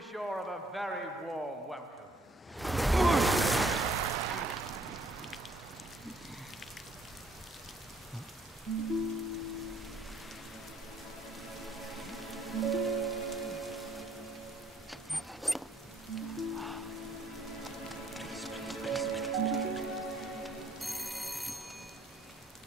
be sure of a very warm welcome.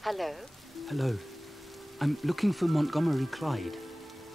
Hello? Hello. I'm looking for Montgomery Clyde.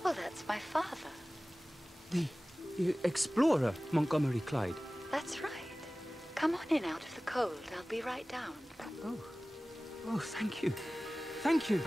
Well, that's my father. The, the explorer, Montgomery Clyde. That's right. Come on in out of the cold. I'll be right down. Oh. Oh, thank you. Thank you.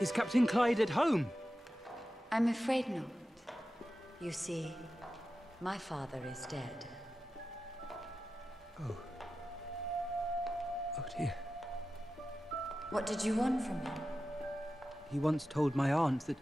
Is Captain Clyde at home? I'm afraid not. You see, my father is dead. Oh. Oh, dear. What did you want from him? He once told my aunt that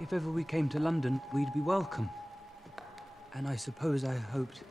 if ever we came to London, we'd be welcome. And I suppose I hoped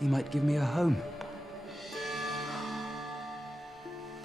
he might give me a home.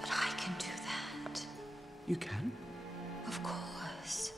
But I can do that. You can? Of course.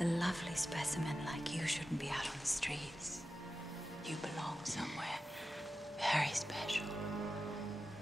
A lovely specimen like you shouldn't be out on the streets. You belong somewhere very special.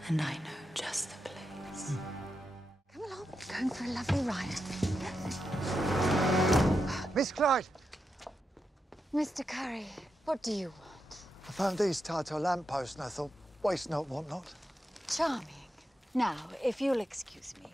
And I know just the place. Come along, we're going for a lovely ride. Miss Clyde, Mr. Curry, what do you want? I found these tied to a lamppost and I thought, waste not, want not. Charming. Now, if you'll excuse me.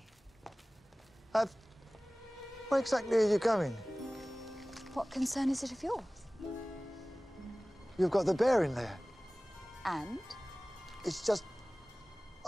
Uh, where exactly are you going? What concern is it of yours? You've got the bear in there. And? It's just,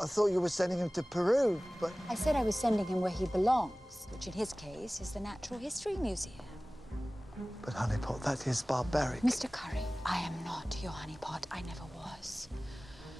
I thought you were sending him to Peru, but I said I was sending him where he belongs, which in his case is the Natural History Museum. But honeypot, that is barbaric. Mr. Curry, I am not your honeypot. I never was.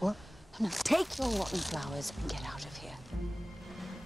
What? Now, take your rotten flowers and get out of here.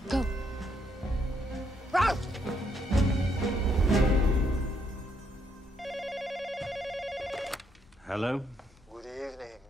Go. Out! Hello? Good evening.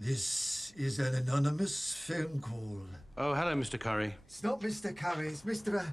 This is an anonymous phone call. Oh, hello, Mr. Curry. It's not Mr. Curry, it's Mr. Uh,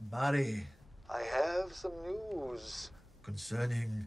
Barry. I have some news concerning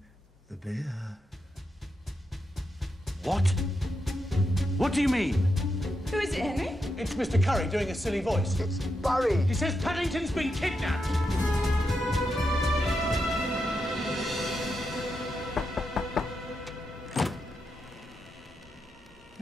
the bear. What? What do you mean? Who is it, Henry? It's Mr. Curry doing a silly voice. It's Barry. He says Paddington's been kidnapped.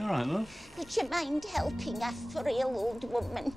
All right, love? Would you mind helping a frail old woman?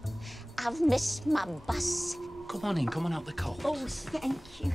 I've missed my bus. Come on in, come on out the cold. Oh, thank you.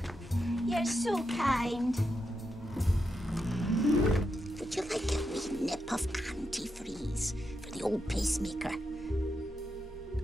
You're so kind. Would you like a wee nip of antifreeze for the old pacemaker?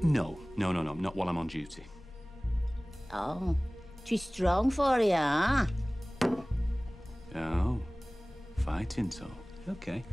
No, no, no, no, not while I'm on duty. Oh, too strong for you, huh? Oh, fighting so. Okay,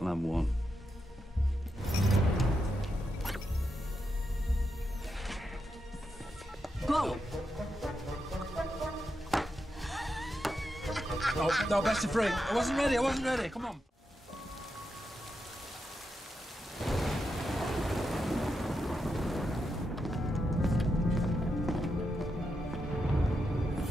Well, I'll have one. No, no, best of three. I wasn't ready, I wasn't ready. Come on.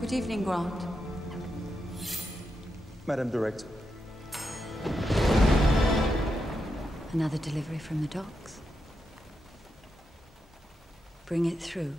Good evening, Grant. Madam Director. Another delivery from the docks. Bring it through.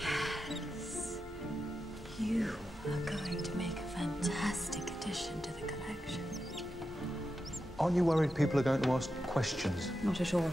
Yes. You are going to make a fantastic addition to the. Aren't you worried people are going to ask questions? Not at all.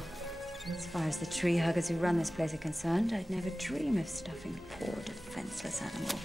As far as the tree huggers who run this place are concerned, I'd never dream of stuffing a poor, defenseless animal.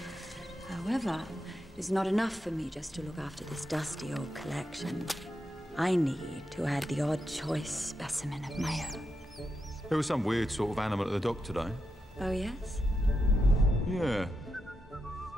However, it's not enough for me just to look after this dusty old collection. I need to add the odd choice specimen of my own. There was some weird sort of animal at the dock today. Oh, yes? Yeah.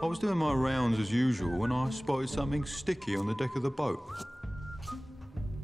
I was doing my rounds as usual when I spotted something sticky on the deck of the boat.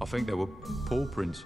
I think they were paw prints.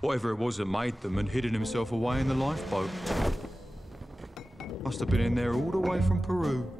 Whatever it was that made them and hidden himself away in the lifeboat. Must have been in there all the way from Peru.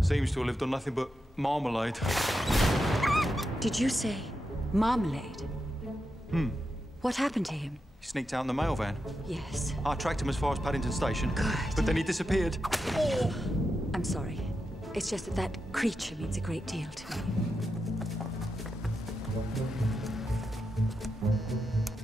Seems to have lived on nothing but marmalade. Did you say marmalade? Hmm. What happened to him? He sneaked out in the mail van. Yes. I tracked him as far as Paddington Station. Good. But then he disappeared. I'm sorry. It's just that that creature means a great deal to me.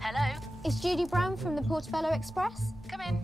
Hello? It's Judy Brown from the Portobello Express. Come in.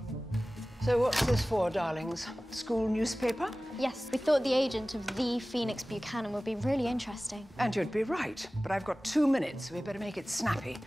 So what's this for, darlings? School newspaper? Yes, we thought the agent of the Phoenix Buchanan would be really interesting. And you'd be right, but I've got two minutes, so we better make it snappy.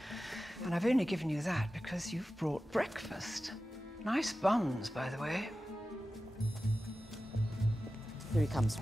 And I've only given you that because you've brought breakfast. Nice buns, by the way. Here he comes.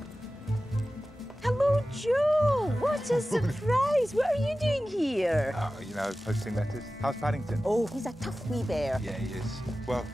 Hello, Joe! What a surprise! what are you doing here? Oh, you know, posting letters. How's Paddington? Oh, he's a tough wee bear. Yeah, he is. Well,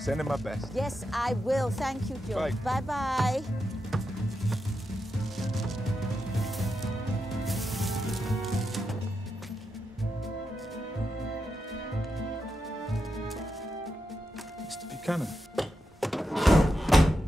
send him my best. Yes, I will. Thank you, Joe. Bye. Bye-bye. Mr. Buchanan.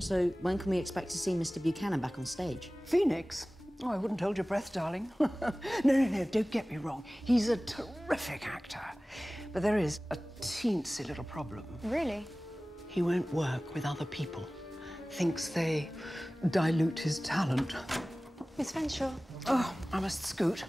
So when can we expect to see Mr. Buchanan back on stage? Phoenix? Oh, I wouldn't hold your breath, darling. no, no, no, don't get me wrong. He's a terrific actor. But there is a teensy little problem. Really? He won't work with other people. Thinks they dilute his talent. Miss Renshaw. Oh, I must scoot.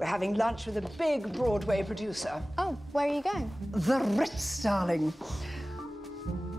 We're having lunch with a big Broadway producer. Oh, where are you going? The Ritz, darling.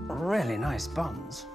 Really nice buns.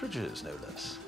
Barkridges, no less.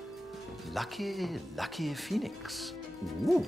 Lucky, lucky Phoenix. Ooh.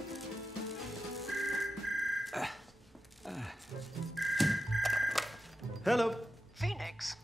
Ah, ah. Hello. Phoenix?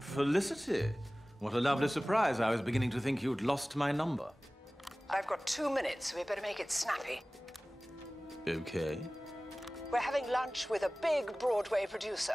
Felicity. What a lovely surprise. I was beginning to think you'd lost my number. I've got two minutes, so we better make it snappy. Okay. We're having lunch with a big Broadway producer.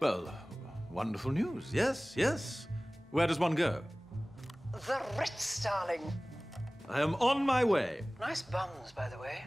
Well, wonderful news. Yes, yes. Where does one go? The Ritz, darling. I am on my way. Nice buns, by the way.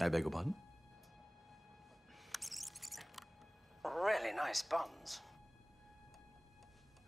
I beg your pardon? Really nice buns.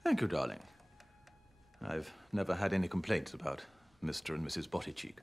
Thank you, darling. I've never had any complaints about Mr. and Mrs. Bottycheek.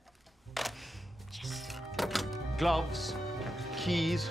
Gloves, keys,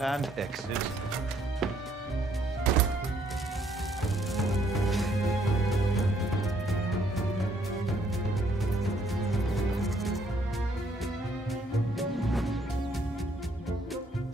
and X's.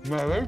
Mary?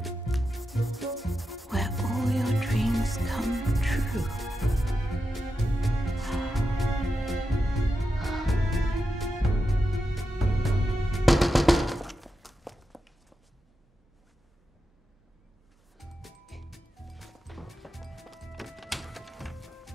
Where all your dreams come true.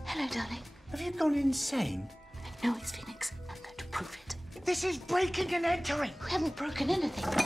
Hello, darling. Have you gone insane? No, it's Phoenix. I'm going to prove it. This is breaking and entering. We haven't broken anything.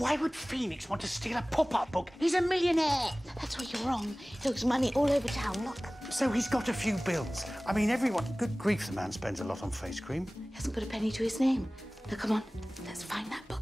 Why would Phoenix want to steal a pop-up book? He's a millionaire. That's where you're wrong. He owes money all over town. Look. So he's got a few bills. I mean, everyone... Good grief, the man spends a lot on face cream. He hasn't got a penny to his name. Now, come on. Let's find that book.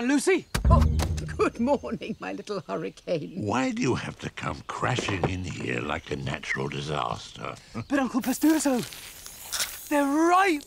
Aunt Lucy. Oh, good morning, my little hurricane. Why do you have to come crashing in here like a natural disaster? But, Uncle Pastuzo, they're ripe.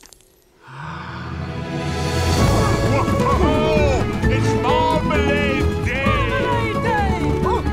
It's marmalade day! Marmalade day! Oh,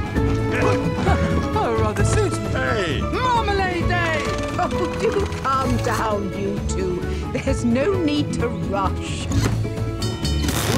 oh rather suits me. Hey! Marmalade day! Oh, do calm down, you two. There's no need to rush.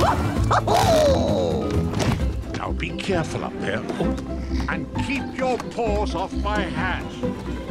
Whoa! Now be careful up there. Oh, And keep your paws off my hat.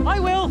I will.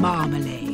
Marmalade.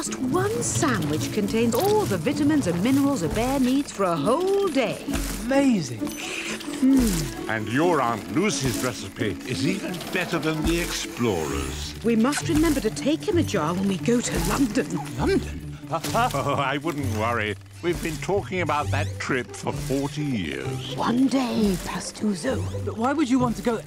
Just one sandwich contains all the vitamins and minerals a bear needs for a whole day. Amazing. Hmm. And your Aunt Lucy's recipe is even better than the explorers. We must remember to take him a jar when we go to London. London? Oh, I wouldn't worry. We've been talking about that trip for 40 years. One day, Pastuzo. But why would you want to go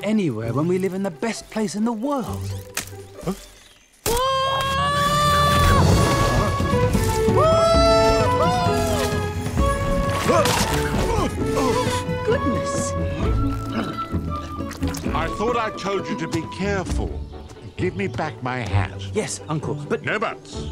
anywhere when we live in the best place in the world? Thought I told you to be careful. Give me back my hat. Yes, Uncle, but... No buts.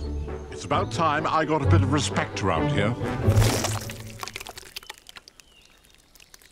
It's about time I got a bit of respect around here.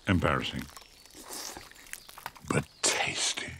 Embarrassing. But tasty.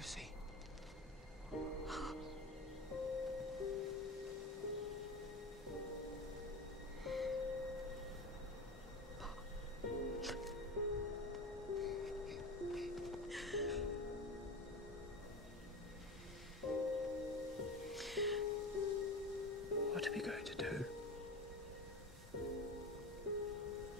Lucy.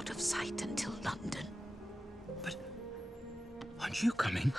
Out of sight until London. But aren't you coming?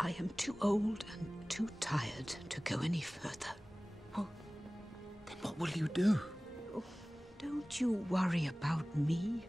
I am too old and too tired to go any further. Well, Then what will you do? Oh, don't you worry about me.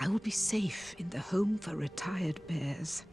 I will be safe in the home for retired bears.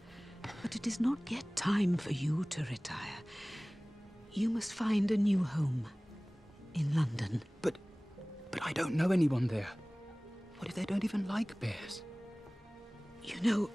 But it is not yet time for you to retire. You must find a new home in London. But... but I don't know anyone there. What if they don't even like bears? You know,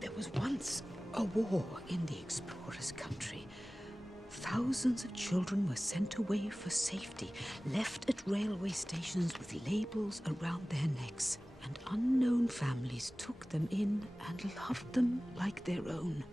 there was once a war in the explorers' country. Thousands of children were sent away for safety, left at railway stations with labels around their necks, and unknown families took them in and loved them like their own.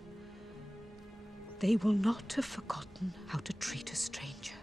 They will not have forgotten how to treat a stranger.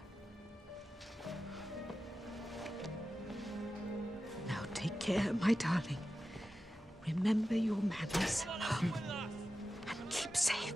Now take care, my darling. Remember your manners. And keep safe.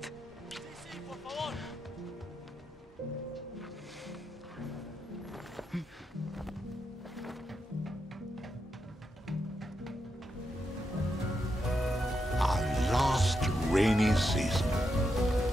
Our last rainy season.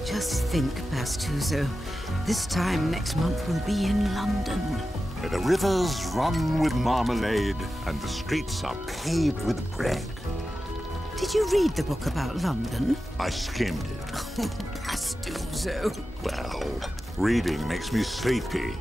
Just think, Pastuzo. This time next month we'll be in London. Where the rivers run with marmalade and the streets are paved with bread. Did you read the book about London? I skimmed it. Oh, Pastuzo. Well, reading makes me sleepy.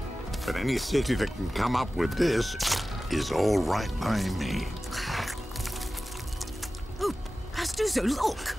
But any city that can come up with this is all right by me. Oh, Pastuzo, look!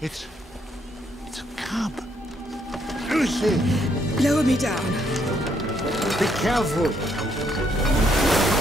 It's. it's a cub. Lucy! Lower me down. Be careful.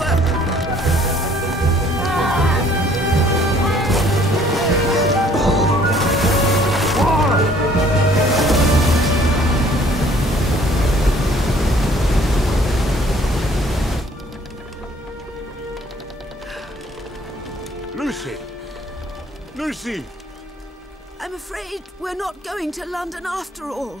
Going to London after all.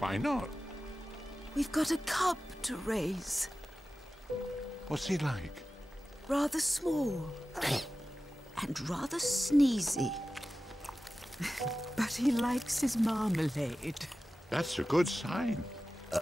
Why not? We've got a cub to raise. What's he like? Rather small. and rather sneezy. but he likes his marmalade. That's a good sign. Uh,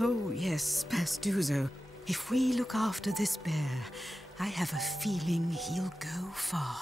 oh, yes, Pastuzo. If we look after this bear, I have a feeling he'll go far.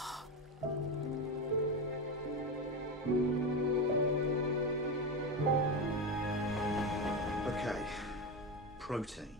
Protein.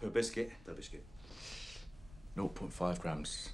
Per biscuit? Per biscuit. 0.5 grams.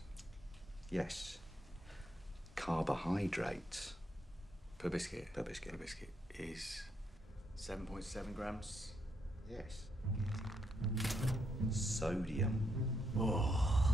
Yes. Carbohydrate Per biscuit? Per biscuit. Per biscuit is 7.7 grams. Yes. Sodium. Oh.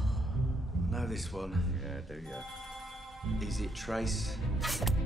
I know this one. Yeah, do you? Is it trace?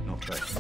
Not trace.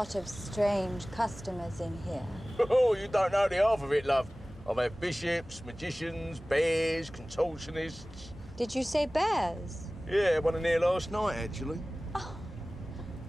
Lot of strange customers in here. Oh, you don't know the half of it, love. I've had bishops, magicians, bears, contortionists. Did you say bears? Yeah, one in here last night, actually. Oh,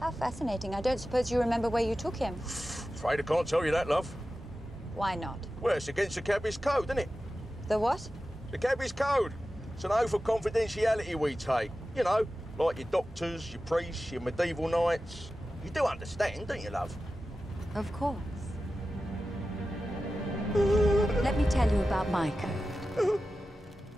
how fascinating. I don't suppose you remember where you took him. Afraid I can't tell you that, love. Why not? Well, it's against the cabbie's code, isn't it? The what? The cabbie's code. It's an oath of confidentiality we take. You know, like your doctors, your priests, your medieval knights. You do understand, don't you, love? Of course. Let me tell you about my code.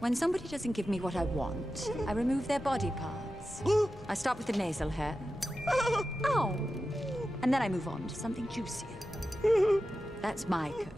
When somebody doesn't give me what I want, I remove their body parts. I start with the nasal hair. Ow! And then I move on to something juicier. That's my code.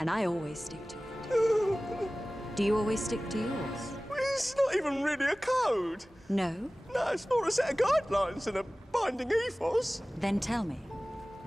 And I always stick to it. Do you always stick to yours? It's not even really a code. No? No, it's more a set of guidelines and a binding ethos. Then tell me,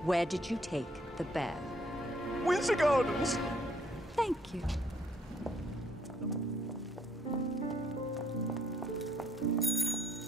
where did you take the bear? Windsor Gardens. Thank you.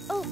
Oh,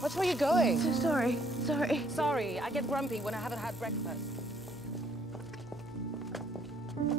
which way are you going? So sorry. Sorry. Sorry, I get grumpy when I haven't had breakfast.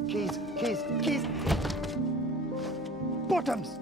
Keys, keys, keys. Bottoms.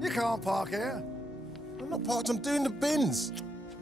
You can't park here. I'm not parked, I'm doing the bins.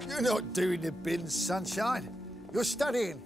You're not doing the bins, sunshine. You're studying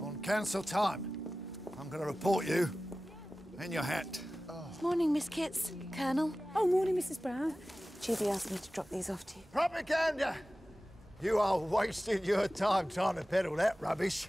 on council time. I'm going to report you in your hat. Morning, Miss Kitts. Colonel. Oh, morning, Mrs. Brown. Judy asked me to drop these off to you. Propaganda! You are wasting your time trying to peddle that rubbish.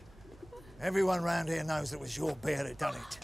Everyone round here knows it was your bear that done it.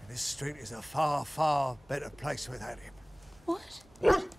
And this street is a far, far better place without him. What?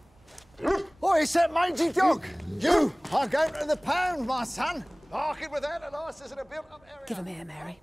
Oh, it's that mangy dog! You are going to the pound, my son! Barking without a license in a built-up area. Give them here, Mary.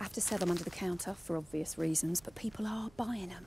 I have to sell them under the counter for obvious reasons, but people are buying them.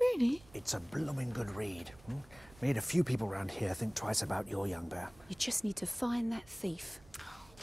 Really? It's a blooming good read. hmm? Made a few people round here think twice about your young bear. You just need to find that thief.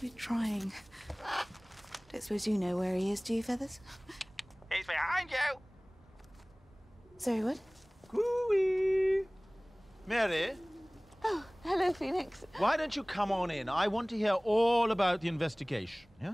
We're trying. Don't suppose you know where he is, do you, Feathers? He's behind you. Sorry, what? Cooey. Mary, Oh, hello, Phoenix. why don't you come on in? I want to hear all about the investigation. Yeah?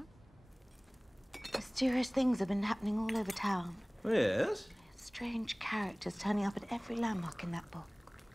Mysterious things have been happening all over town. Yes? Strange characters turning up at every landmark in that book.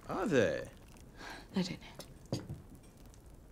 Are they? I don't know.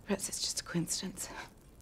Perhaps it's just a coincidence.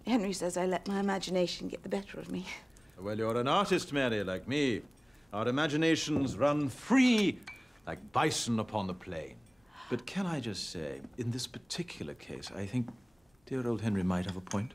Henry says I let my imagination get the better of me. Well, you're an artist, Mary, like me. Our imaginations run free like bison upon the plain. But can I just say, in this particular case, I think dear old Henry might have a point.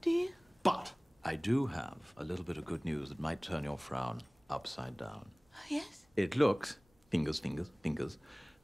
Do you? But I do have a little bit of good news that might turn your frown upside down. Oh, yes? It looks, fingers, fingers, fingers,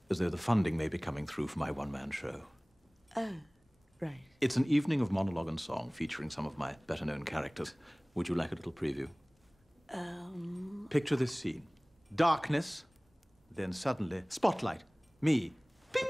as though the funding may be coming through for my one-man show. Oh, right. It's an evening of monologue and song featuring some of my better-known characters. Would you like a little preview? Um. Picture this scene. Darkness, then suddenly, spotlight, me. Bing!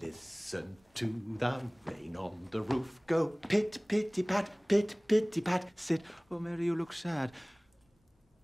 Listen to the rain on the roof go. Pit, pitty, pat, pit, pitty, pat. Sit. Oh, Mary, you look sad.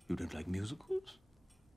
You don't like musicals?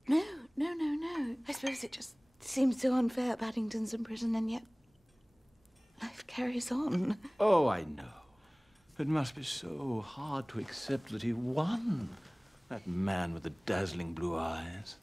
No, no, no, no. I suppose it just seems so unfair Paddington's in prison and yet life carries on. Oh, I know. It must be so hard to accept that he won. That man with the dazzling blue eyes.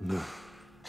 No.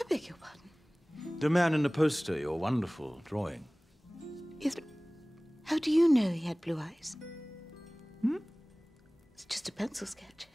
I beg your pardon. The man in the poster, your wonderful drawing. Yes, but how do you know he had blue eyes? Hmm? It's just a pencil sketch.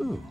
Ooh.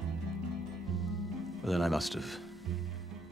Well, then I must have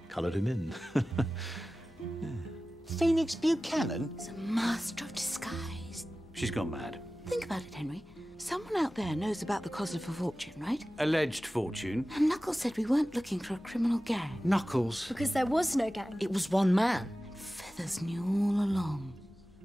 coloured him in. Phoenix Buchanan? He's a master of disguise. She's gone mad. Think about it, Henry. Someone out there knows about the Kozlov fortune, right? Alleged fortune. And Knuckles said we weren't looking for a criminal gang. Knuckles. Because there was no gang. It was one man. Feathers knew all along.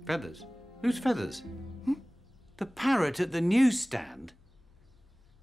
Feathers? Who's Feathers? Hmm? The parrot at the newsstand?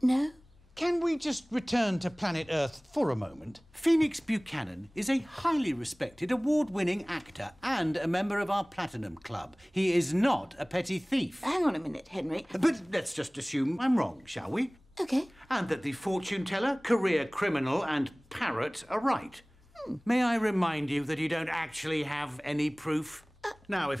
No. Can we just return to planet Earth for a moment? Phoenix Buchanan is a highly respected, award winning actor and a member of our Platinum Club. He is not a petty thief. Hang on a minute, Henry. But let's just assume I'm wrong, shall we? Okay. And that the fortune teller, career criminal, and parrot are right. Hmm. May I remind you that you don't actually have any proof? Uh. now, if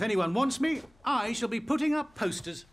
anyone wants me, I shall be putting up posters.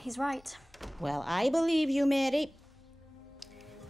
He's right. Well, I believe you, Mary.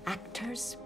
Actors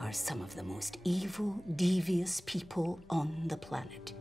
are some of the most evil, devious people on the planet.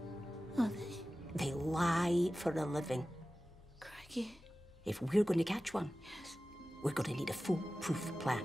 Are they? They lie for a living. Crikey. If we're going to catch one, yes. we're going to need a foolproof plan.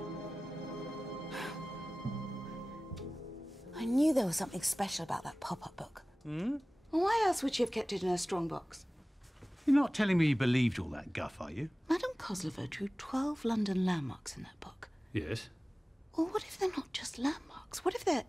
I knew there was something special about that pop-up book. Hmm? Well, why else would she have kept it in her strongbox? You're not telling me you believed all that guff, are you? Madame drew 12 London landmarks in that book. Yes. Well, what if they're not just landmarks? What if they're.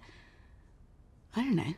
I don't know.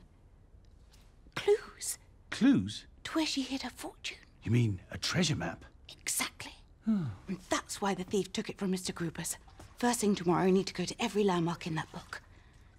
Clues Clues? to where she hid her fortune. You mean a treasure map? Exactly. And that's why the thief took it from Mr. Gruber's. First thing tomorrow, we need to go to every landmark in that book.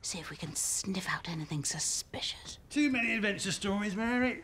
See if we can sniff out anything suspicious. Too many adventure stories, Mary.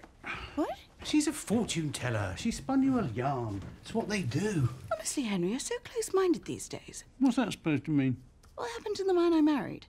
What? She's a fortune teller. She spun you a yarn. It's what they do. Honestly, Henry, you're so close minded these days. What's that supposed to mean? What happened to the man I married?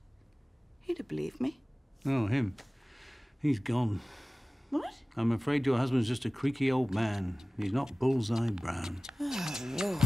He'd have believed me. Oh, him. He's gone. What? I'm afraid your husband's just a creaky old man. He's not bullseye brown. Oh, no.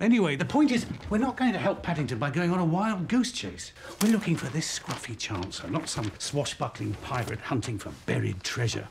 Anyway, the point is, we're not going to help Paddington by going on a wild goose chase. We're looking for this scruffy chancer, not some swashbuckling pirate hunting for buried treasure.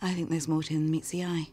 I think there's more to him than meets the eye.